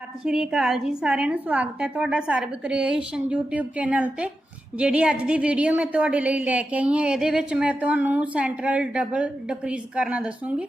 ਸਤਿ ਸ਼੍ਰੀ ਅਕਾਲ ਜੀ, ਸਾਰਿਆਂ ਨੂੰ ਸਵਾਗਤ ਹੈ ਤੁਹਾਡਾ ਸਰਬ ਕ੍ਰੀਏਸ਼ਨ YouTube ਚੈਨਲ ਤੇ, ਜਿਹੜੀ ਅੱਜ ਦੀ ਵੀਡੀਓ ਮੈਂ ਤੁਹਾਡੇ ਲਈ ਲੈ ਕੇ ਆਈ ਹਾਂ। ਇਹਦੇ ਵਿੱਚ ਮੈਂ ਤੁਹਾਨੂੰ ਸੈਂਟਰਲ ਡਬਲ ਡਿਕਰੀਜ਼ ਕਰਨਾ ਦੱਸੂਗੀ।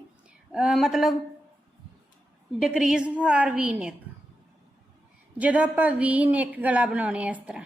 ਮਤਲਬ ਡਿਕਰੀਜ਼ ਫਾਰ ਵੀ ਨੈਕ ਜਦੋਂ ਆਪਾਂ ਵੀ ਨੈਕ ਗਲਾ ਬਣਾਉਣੇ ਇਸ ਤਰ੍ਹਾਂ,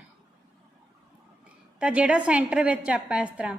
ਤਾਂ ਜਿਹੜਾ ਸੈਂਟਰ ਵਿੱਚ ਆਪਾਂ ਇਸ ਤਰ੍ਹਾਂ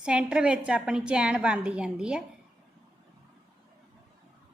ਸੈਂਟਰ ਵਿੱਚ ਆਪਣੀ ਚੈਨ ਬਣਦੀ ਜਾਂਦੀ ਹੈ,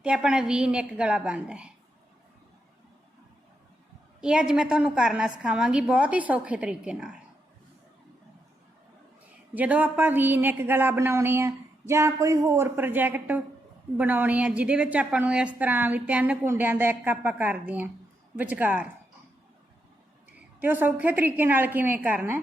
ਤੇ ਆਪਣਾ ਵੀ ਨੈਕ ਗਲਾ ਬਣਦਾ ਹੈ। ਇਹ ਅੱਜ ਮੈਂ ਤੁਹਾਨੂੰ ਕਰਨਾ ਸਿਖਾਵਾਂਗੀ ਬਹੁਤ ਹੀ ਸੌਖੇ ਤਰੀਕੇ ਨਾਲ। ਜਦੋਂ ਆਪਾਂ ਵੀ ਨੈਕ ਗਲਾ ਬਣਾਉਣੇ ਆ ਜਾਂ ਕੋਈ ਹੋਰ ਪ੍ਰੋਜੈਕਟ ਬਣਾਉਣੇ ਆ ਜਿਹਦੇ ਵਿੱਚ ਆਪਾਂ ਨੂੰ ਇਸ ਤਰ੍ਹਾਂ ਵੀ ਤਿੰਨ ਕੁੰਡਿਆਂ ਦਾ ਇੱਕ ਆਪਾਂ ਕਰਦੇ ਆ ਵਿਚਕਾਰ। ਤੇ ਉਹ ਸੌਖੇ ਤਰੀਕੇ ਨਾਲ ਕਿਵੇਂ ਕਰਨਾ ਹੈ,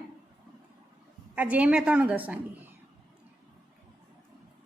ਅੱਜ ਇਹ ਮੈਂ ਤੁਹਾਨੂੰ ਦੱਸਾਂਗੀ।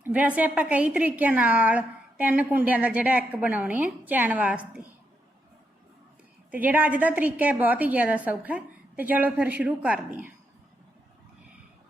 ਵੈਸੇ ਆਪਾਂ ਕਈ ਤਰੀਕਿਆਂ ਨਾਲ ਤਿੰਨ ਕੁੰਡਿਆਂ ਦਾ ਜਿਹੜਾ ਇੱਕ ਬਣਾਉਣੇ ਆ ਚੈਨ ਵਾਸਤੇ। ਤੇ ਜਿਹੜਾ ਅੱਜ ਦਾ ਤਰੀਕਾ ਹੈ, ਬਹੁਤ ਹੀ ਜ਼ਿਆਦਾ ਸੌਖਾ ਹੈ। ਤੇ ਚਲੋ ਫਿਰ ਸ਼ੁਰੂ ਕਰਦੇ ਹਾਂ।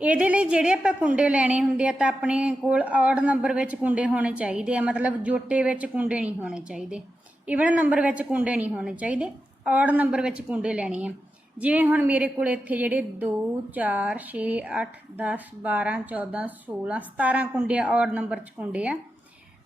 ਇਹਦੇ ਲਈ ਜਿਹੜੇ ਆਪਾਂ ਕੁੰਡੇ ਲੈਣੇ ਹੁੰਦੇ ਆ, ਤਾਂ ਆਪਣੇ ਕੋਲ ਔਡ ਨੰਬਰ ਵਿੱਚ ਕੁੰਡੇ ਹੋਣੇ ਚਾਹੀਦੇ ਆ। ਮਤਲਬ ਜੋਟੇ ਵਿੱਚ ਕੁੰਡੇ ਨਹੀਂ ਹੋਣੇ ਚਾਹੀਦੇ। ਇਵਨ ਨੰਬਰ ਵਿੱਚ ਕੁੰਡੇ ਨਹੀਂ ਹੋਣੇ ਚਾਹੀਦੇ। ਔਡ ਨੰਬਰ ਵਿੱਚ ਕੁੰਡੇ ਲੈਣੇ ਆ। ਜਿਵੇਂ ਹੁਣ ਮੇਰੇ ਕੋਲ ਇੱਥੇ ਜਿਹੜੇ 2 4 6 8 10 12 14 16 17 ਕੁੰਡੇ ਔਡ ਨੰਬਰ 'ਚ ਕੁੰਡੇ ਆ।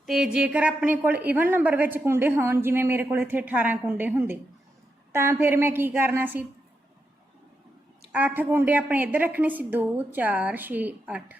ਤੇ ਜੇਕਰ ਆਪਣੇ ਕੋਲ ਇਵਨ ਨੰਬਰ ਵਿੱਚ ਕੁੰਡੇ ਹੋਣ, ਜਿਵੇਂ ਮੇਰੇ ਕੋਲ ਇੱਥੇ 18 ਕੁੰਡੇ ਹੁੰਦੇ ਤਾਂ ਫਿਰ ਮੈਂ ਕੀ ਕਰਨਾ ਸੀ? 8 ਕੁੰਡੇ ਆਪਣੇ ਇੱਧਰ ਰੱਖਣੇ ਸੀ 2 4 6 8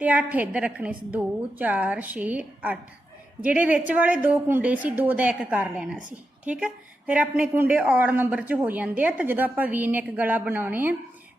ਤੇ 8 ਇੱਧਰ ਰੱਖਣੇ ਸੀ 2 4 6 8 ਜਿਹੜੇ ਵਿੱਚ ਵਾਲੇ ਦੋ ਕੁੰਡੇ ਸੀ, ਦੋ ਦਾ ਇੱਕ ਕਰ ਲੈਣਾ ਸੀ, ਠੀਕ ਹੈ? ਫਿਰ ਆਪਣੇ ਕੁੰਡੇ ਔੜ ਨੰਬਰ 'ਚ ਹੋ ਜਾਂਦੇ ਆ, ਤਾਂ ਜਦੋਂ ਆਪਾਂ ਵੀ ਨੇ ਇੱਕ ਗਲਾ ਬਣਾਉਣੇ ਆ,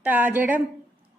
ਤਾਂ ਜਿਹੜਾ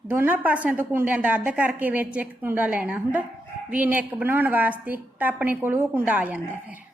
ਦੋਨਾਂ ਪਾਸਿਆਂ ਤੋਂ ਕੁੰਡਿਆਂ ਦਾ ਅੱਧ ਕਰਕੇ ਵਿੱਚ ਇੱਕ ਕੁੰਡਾ ਲੈਣਾ ਹੁੰਦਾ ਵੀ ਇੱਕ ਬਣਾਉਣ ਵਾਸਤੇ, ਤਾਂ ਆਪਣੇ ਕੋਲ ਉਹ ਕੁੰਡਾ ਆ ਜਾਂਦਾ ਫਿਰ।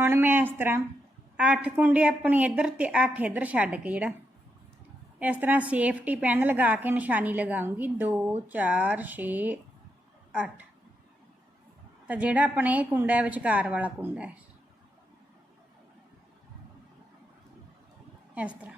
ਹੁਣ ਮੈਂ ਇਸ ਤਰ੍ਹਾਂ 8 ਕੁੰਡੇ ਆਪਣੇ ਇੱਧਰ ਤੇ 8 ਇੱਧਰ ਛੱਡ ਕੇ ਜਿਹੜਾ ਇਸ ਤਰ੍ਹਾਂ ਸੇਫਟੀ ਪੈਨ ਲਗਾ ਕੇ ਨਿਸ਼ਾਨੀ ਲਗਾਉਂਗੀ। 2 4 6 8 ਤਾਂ ਜਿਹੜਾ ਆਪਣੇ ਇਹ ਕੁੰਡਾ ਹੈ, ਵਿਚਕਾਰ ਵਾਲਾ ਕੁੰਡਾ ਹੈ। ਇਸ ਤਰ੍ਹਾਂ।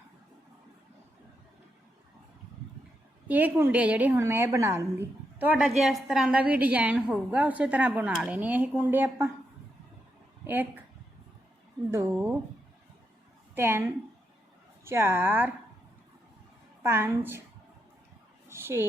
ਇਹ ਕੁੰਡੇ ਆ ਜਿਹੜੇ ਹੁਣ ਮੈਂ ਇਹ ਬਣਾ ਲੂੰਗੀ। ਤੁਹਾਡਾ ਜਿਸ ਤਰ੍ਹਾਂ ਦਾ ਵੀ ਡਿਜ਼ਾਈਨ ਹੋਊਗਾ, ਉਸੇ ਤਰ੍ਹਾਂ ਬਣਾ ਲੈਣੇ ਇਹ ਕੁੰਡੇ ਆਪਾਂ। ਇੱਕ 2 3 4 5 6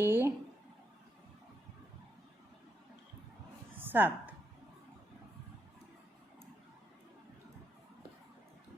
7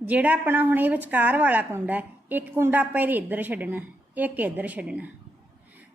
ਜਿਹੜਾ ਆਪਣਾ ਹੁਣ ਇਹ ਵਿਚਕਾਰ ਵਾਲਾ ਕੁੰਡਾ ਹੈ, ਇੱਕ ਕੁੰਡਾ ਆਪਾਂ ਇਹਦੇ ਇੱਧਰ ਛੱਡਣਾ, ਇੱਕ ਇੱਧਰ ਛੱਡਣਾ।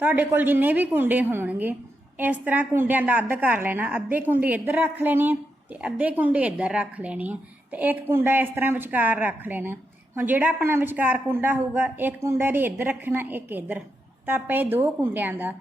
ਤੁਹਾਡੇ ਕੋਲ ਜਿੰਨੇ ਵੀ ਕੁੰਡੇ ਹੋਣਗੇ, ਇਸ ਤਰ੍ਹਾਂ ਕੁੰਡਿਆਂ ਦਾ ਅੱਧ ਕਰ ਲੈਣਾ, ਅੱਧੇ ਕੁੰਡੇ ਇੱਧਰ ਰੱਖ ਲੈਣੇ ਆ ਤੇ ਅੱਧੇ ਕੁੰਡੇ ਇੱਧਰ ਰੱਖ ਲੈਣੇ ਆ। ਤੇ ਇੱਕ ਕੁੰਡਾ ਇਸ ਤਰ੍ਹਾਂ ਵਿਚਕਾਰ ਰੱਖ ਲੈਣਾ। ਹੁਣ ਜਿਹੜਾ ਆਪਣਾ ਵਿਚਕਾਰ ਕੁੰਡਾ ਹੋਊਗਾ, ਇੱਕ ਕੁੰਡਾ ਇਹਦੇ ਇੱਧਰ ਰੱਖਣਾ, ਇੱਕ ਇੱਧਰ। ਤਾਂ ਆਪਾਂ ਇਹ ਦੋ ਕੁੰਡਿਆਂ ਦਾ,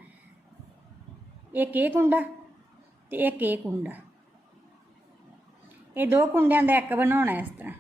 ਇੱਕ ਇਹ ਕੁੰਡਾ ਤੇ ਇੱਕ ਇਹ ਕੁੰਡਾ। ਇਹ ਦੋ ਕੁੰਡਿਆਂ ਦਾ ਇੱਕ ਬਣਾਉਣਾ ਇਸ ਤਰ੍ਹਾਂ।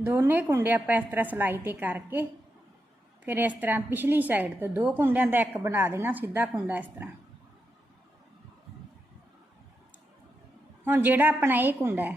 ਦੋਨੇ ਕੁੰਡੇ ਆਪਾਂ ਇਸ ਤਰ੍ਹਾਂ ਸਲਾਈ ਤੇ ਕਰਕੇ, ਫਿਰ ਇਸ ਤਰ੍ਹਾਂ ਪਿਛਲੀ ਸਾਈਡ ਤੋਂ ਦੋ ਕੁੰਡਿਆਂ ਦਾ ਇੱਕ ਬਣਾ ਦੇਣਾ, ਸਿੱਧਾ ਕੁੰਡਾ ਇਸ ਤਰ੍ਹਾਂ। ਹੁਣ ਜਿਹੜਾ ਆਪਣਾ ਇਹ ਕੁੰਡਾ ਹੈ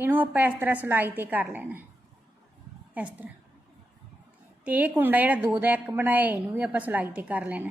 ਇਹਨੂੰ ਆਪਾਂ ਇਸ ਤਰ੍ਹਾਂ ਸਲਾਈ ਤੇ ਕਰ ਲੈਣਾ ਇਸ ਤਰ੍ਹਾਂ। ਤੇ ਇਹ ਕੁੰਡਾ ਜਿਹੜਾ ਦੋ ਦਾ ਇੱਕ ਬਣਾਇਆ, ਇਹਨੂੰ ਵੀ ਆਪਾਂ ਸਲਾਈ ਤੇ ਕਰ ਲੈਣਾ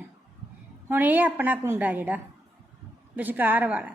ਹੁਣ ਇਹ ਆਪਣਾ ਕੁੰਡਾ ਜਿਹੜਾ ਵਿਚਕਾਰ ਵਾਲਾ,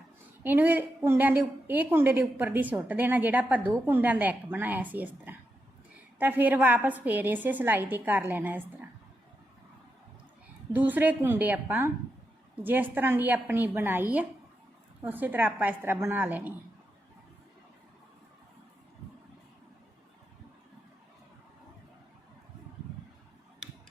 ਇਹਨੂੰ ਇਹ ਕੁੰਡਿਆਂ ਦੇ ਉਪ- ਇਹ ਕੁੰਡੇ ਦੇ ਉੱਪਰ ਦੀ ਸੁੱਟ ਦੇਣਾ, ਜਿਹੜਾ ਆਪਾਂ ਦੋ ਕੁੰਡਿਆਂ ਦਾ ਇੱਕ ਬਣਾਇਆ ਸੀ ਇਸ ਤਰ੍ਹਾਂ। ਤਾਂ ਫਿਰ ਵਾਪਸ ਫੇਰ ਇਸੇ ਸਲਾਈ ਤੇ ਕਰ ਲੈਣਾ ਇਸ ਤਰ੍ਹਾਂ। ਦੂਸਰੇ ਕੁੰਡੇ ਆਪਾਂ ਜਿਸ ਤਰ੍ਹਾਂ ਦੀ ਆਪਣੀ ਬਣਾਈ ਆ, ਉਸੇ ਤਰ੍ਹਾਂ ਆਪਾਂ ਇਸ ਤਰ੍ਹਾਂ ਬਣਾ ਲੈਣੀ ਹੈ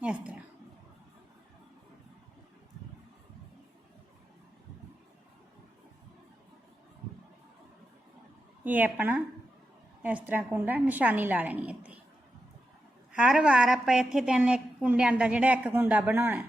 ਇਸ ਤਰ੍ਹਾਂ ਇਹ ਆਪਣਾ ਇਸ ਤਰ੍ਹਾਂ ਕੁੰਡਾ ਨਿਸ਼ਾਨੀ ਲਾ ਲੈਣੀ ਇੱਥੇ। ਹਰ ਵਾਰ ਆਪਾਂ ਇੱਥੇ ਤਿੰਨ ਇੱਕ ਕੁੰਡਿਆਂ ਦਾ ਜਿਹੜਾ ਇੱਕ ਕੁੰਡਾ ਬਣਾਉਣਾ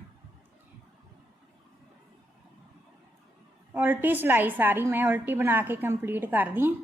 ਉਲਟੀ ਸਲਾਈ ਸਾਰੀ ਮੈਂ ਉਲਟੀ ਬਣਾ ਕੇ ਕੰਪਲੀਟ ਕਰਦੀ ਹਾਂ।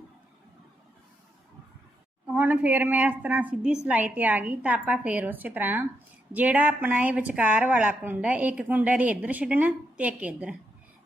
ਹੁਣ ਫਿਰ ਮੈਂ ਇਸ ਤਰ੍ਹਾਂ ਸਿੱਧੀ ਸਲਾਈ ਤੇ ਆ ਗਈ ਤਾਂ ਆਪਾਂ ਫਿਰ ਉਸੇ ਤਰ੍ਹਾਂ ਜਿਹੜਾ ਆਪਣਾ ਇਹ ਵਿਚਕਾਰ ਵਾਲਾ ਕੁੰਡ ਹੈ, ਇੱਕ ਕੁੰਡਾ ਦੇ ਇੱਧਰ ਛੱਡਣਾ ਤੇ ਇੱਕ ਇੱਧਰ।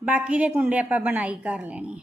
ਬਾਕੀ ਦੇ ਕੁੰਡੇ ਆਪਾਂ ਬਣਾਈ ਕਰ ਲੈਣੇ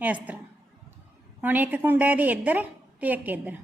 ਇਸ ਤਰ੍ਹਾਂ। ਹੁਣ ਇੱਕ ਕੁੰਡਾ ਇਹਦੇ ਇੱਧਰ ਤੇ ਇੱਕ ਇੱਧਰ।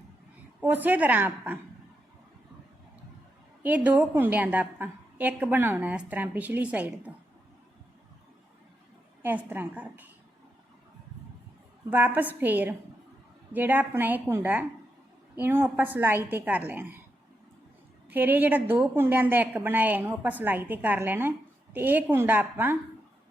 ਉਸੇ ਤਰ੍ਹਾਂ ਆਪਾਂ। ਇਹ ਦੋ ਕੁੰਡਿਆਂ ਦਾ ਆਪਾਂ ਇੱਕ ਬਣਾਉਣਾ ਇਸ ਤਰ੍ਹਾਂ ਪਿਛਲੀ ਸਾਈਡ ਤੋਂ। ਇਸ ਤਰ੍ਹਾਂ ਕਰਕੇ। ਵਾਪਸ ਫੇਰ ਜਿਹੜਾ ਆਪਣਾ ਇਹ ਕੁੰਡਾ, ਇਹਨੂੰ ਆਪਾਂ ਸਲਾਈ ਤੇ ਕਰ ਲੈਣਾ। ਫਿਰ ਇਹ ਜਿਹੜਾ ਦੋ ਕੁੰਡਿਆਂ ਦਾ ਇੱਕ ਬਣਾਇਆ, ਇਹਨੂੰ ਆਪਾਂ ਸਲਾਈ ਤੇ ਕਰ ਲੈਣਾ। ਤੇ ਇਹ ਕੁੰਡਾ ਆਪਾਂ,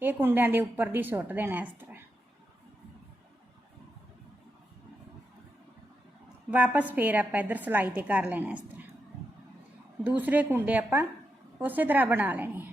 ਇਹ ਕੁੰਡਿਆਂ ਦੇ ਉੱਪਰ ਦੀ ਸੁੱਟ ਦੇਣਾ ਇਸ ਤਰ੍ਹਾਂ। ਵਾਪਸ ਫੇਰ ਆਪਾਂ ਇੱਧਰ ਸਲਾਈ ਤੇ ਕਰ ਲੈਣਾ ਇਸ ਤਰ੍ਹਾਂ। ਦੂਸਰੇ ਕੁੰਡੇ ਆਪਾਂ ਉਸੇ ਤਰ੍ਹਾਂ ਬਣਾ ਲੈਣੇ ਆ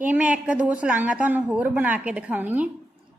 ਇਹ ਮੈਂ ਇੱਕ ਦੋ ਸਲਾਂਗਾ ਤੁਹਾਨੂੰ ਹੋਰ ਬਣਾ ਕੇ ਦਿਖਾਉਣੀ ਹੈ।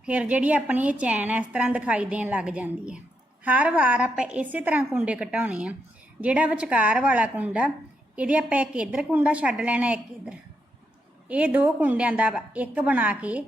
ਫਿਰ ਜਿਹੜੀ ਆਪਣੀ ਇਹ ਚੈਨ ਇਸ ਤਰ੍ਹਾਂ ਦਿਖਾਈ ਦੇਣ ਲੱਗ ਜਾਂਦੀ ਹੈ। ਹਰ ਵਾਰ ਆਪਾਂ ਇਸੇ ਤਰ੍ਹਾਂ ਕੁੰਡੇ ਘਟਾਉਣੇ ਆ। ਜਿਹੜਾ ਵਿਚਕਾਰ ਵਾਲਾ ਕੁੰਡਾ, ਇਹਦੇ ਆਪਾਂ ਇੱਕ ਇੱਧਰ ਕੁੰਡਾ ਛੱਡ ਲੈਣਾ, ਇੱਕ ਇੱਧਰ। ਇਹ ਦੋ ਕੁੰਡਿਆਂ ਦਾ ਇੱਕ ਬਣਾ ਕੇ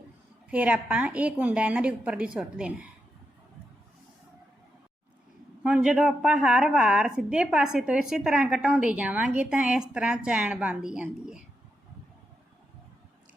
ਫਿਰ ਆਪਾਂ ਇਹ ਕੁੰਡਾ ਇਹਨਾਂ ਦੇ ਉੱਪਰ ਦੀ ਸੁੱਟ ਦੇਣਾ। ਹੁਣ ਜਦੋਂ ਆਪਾਂ ਹਰ ਵਾਰ ਸਿੱਧੇ ਪਾਸੇ ਤੋਂ ਇਸੇ ਤਰ੍ਹਾਂ ਘਟਾਉਂਦੇ ਜਾਵਾਂਗੇ ਤਾਂ ਇਸ ਤਰ੍ਹਾਂ ਚੈਨ ਬਣਦੀ ਜਾਂਦੀ ਹੈ।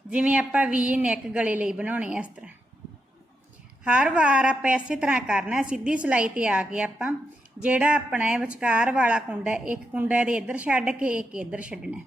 ਜਿਵੇਂ ਆਪਾਂ ਵੀ ਨੈਕ ਗਲੇ ਲਈ ਬਣਾਉਣੇ ਇਸ ਤਰ੍ਹਾਂ। ਹਰ ਵਾਰ ਆਪਾਂ ਇਸੇ ਤਰ੍ਹਾਂ ਕਰਨਾ, ਸਿੱਧੀ ਸਿਲਾਈ ਤੇ ਆ ਕੇ ਆਪਾਂ ਜਿਹੜਾ ਆਪਣਾ ਵਿਚਕਾਰ ਵਾਲਾ ਕੁੰਡਾ, ਇੱਕ ਕੁੰਡਾ ਦੇ ਇੱਧਰ ਛੱਡ ਕੇ ਇੱਕ ਇੱਧਰ ਛੱਡਣਾ।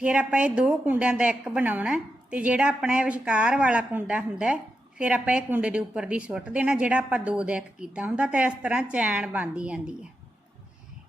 ਫਿਰ ਆਪਾਂ ਇਹ ਦੋ ਕੁੰਡਿਆਂ ਦਾ ਇੱਕ ਬਣਾਉਣਾ ਹੈ ਤੇ ਜਿਹੜਾ ਆਪਣਾ ਇਹ ਵਿਚਕਾਰ ਵਾਲਾ ਕੁੰਡਾ ਹੁੰਦਾ ਫਿਰ ਆਪਾਂ ਇਹ ਕੁੰਡੇ ਦੇ ਉੱਪਰ ਦੀ ਸੁੱਟ ਦੇਣਾ, ਜਿਹੜਾ ਆਪਾਂ ਦੋ ਦਾ ਇੱਕ ਕੀਤਾ ਹੁੰਦਾ ਤਾਂ ਇਸ ਤਰ੍ਹਾਂ ਚੈਨ ਬਣਦੀ ਜਾਂਦੀ ਹੈ।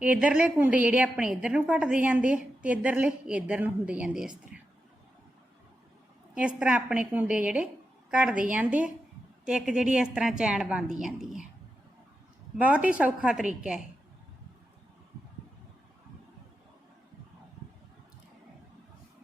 ਇਧਰਲੇ ਕੁੰਡੇ ਜਿਹੜੇ ਆਪਣੇ ਇਧਰ ਨੂੰ ਘਟਦੇ ਜਾਂਦੇ ਆ ਤੇ ਇਧਰਲੇ ਇਧਰ ਨੂੰ ਹੁੰਦੇ ਜਾਂਦੇ ਇਸ ਤਰ੍ਹਾਂ। ਇਸ ਤਰ੍ਹਾਂ ਆਪਣੇ ਕੁੰਡੇ ਜਿਹੜੇ ਘਟਦੇ ਜਾਂਦੇ ਆ ਤੇ ਇੱਕ ਜਿਹੜੀ ਇਸ ਤਰ੍ਹਾਂ ਚੈਨ ਬਣਦੀ ਜਾਂਦੀ ਹੈ। ਬਹੁਤ ਹੀ ਸੌਖਾ ਤਰੀਕਾ ਹੈ।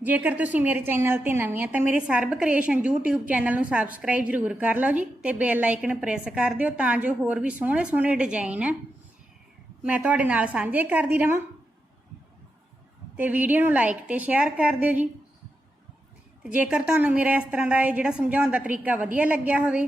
ਜੇਕਰ ਤੁਸੀਂ ਮੇਰੇ ਚੈਨਲ ਤੇ ਨਵੇਂ ਆ ਤਾਂ ਮੇਰੇ ਸਰਬ ਕ੍ਰੀਏਸ਼ਨ YouTube ਚੈਨਲ ਨੂੰ ਸਬਸਕ੍ਰਾਈਬ ਜ਼ਰੂਰ ਕਰ ਲਓ ਜੀ ਤੇ ਬੈਲ ਆਈਕਨ ਪ੍ਰੈਸ ਕਰ ਦਿਓ ਤਾਂ ਜੋ ਹੋਰ ਵੀ ਸੋਹਣੇ ਸੋਹਣੇ ਡਿਜ਼ਾਈਨ ਹੈ ਮੈਂ ਤੁਹਾਡੇ ਨਾਲ ਸਾਂਝੇ ਕਰਦੀ ਰਵਾਂ ਤੇ ਵੀਡੀਓ ਨੂੰ ਲਾਈਕ ਤੇ ਸ਼ੇਅਰ ਕਰ ਦਿਓ ਜੀ। ਤੇ ਜੇਕਰ ਤੁਹਾਨੂੰ ਮੇਰਾ ਇਸ ਤਰ੍ਹਾਂ ਦਾ ਇਹ ਜਿਹੜਾ ਸਮਝਾਉਣ ਦਾ ਤਰੀਕਾ ਵਧੀਆ ਲੱਗਿਆ ਹੋਵੇ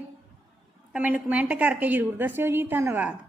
ਤਾਂ ਮੈਨੂੰ ਕਮੈਂਟ ਕਰਕੇ ਜ਼ਰੂਰ ਦੱਸਿਓ ਜੀ। ਧੰਨਵਾਦ।